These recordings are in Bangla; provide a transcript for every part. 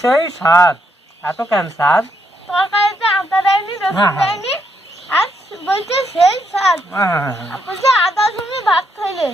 সেই স্বাদ। এত কেন স্বাদ? তরকারিতে আদা দেয়নি রসুন হ্যাঁ, হ্যাঁ। দেয়নি আর বলছে সেই স্বাদ। আর বলছে আদা তুমি ভাত খাইলে।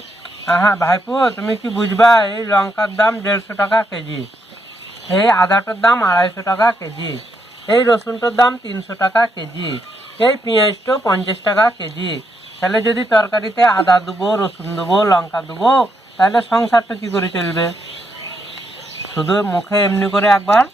হ্যাঁ ভাইপো তুমি কি বুঝবা এই লঙ্কার দাম দেড়শো টাকা কেজি। এই আদাটার দাম আড়াইশো টাকা কেজি। এই রসুনটার দাম তিনশো টাকা কেজি। এই পেঁয়াজটাও পঞ্চাশ টাকা কেজি। তাহলে যদি তরকারিতে আদা দেবো রসুন দেবো লঙ্কা দেবো তাহলে সংসারটা কি করে চলবে? শুধু মুখে এমনি করে একবার?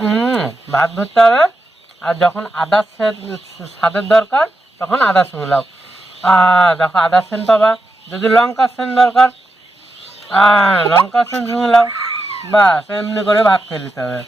হুম? ভাত ধরতে হবে। আর যখন আদার স্বাদের দরকার তখন আদা শুনলাও আহ দেখো আদার সেন পাবা। যদি লঙ্কার সেন দরকার লঙ্কার সেন শুনলাও বাস এমনি করে ভাত খেয়ে নিতে হবে।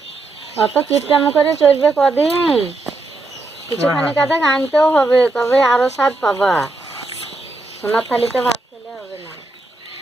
অত কিপটামো করে চলবে কদিন? কিছুখানি হ্যাঁ। কাদা আনতেও হবে তবে আরও স্বাদ পাবা। সোনার থালিতে ভাত খেলে হবে না।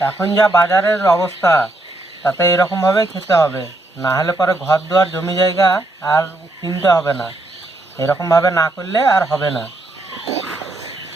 এখন যা বাজারের অবস্থা তাতে এরকম ভাবে খেতে হবে। না হলে পরে ঘর দুয়ার জমি জায়গা আর কিনতে হবে না। এরকম ভাবে না করলে আর হবে না।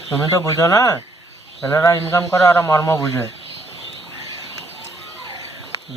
তুমি তো বুঝো না ছেলেরা ইনকাম করে ওরা মর্ম বুঝে।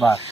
বাস।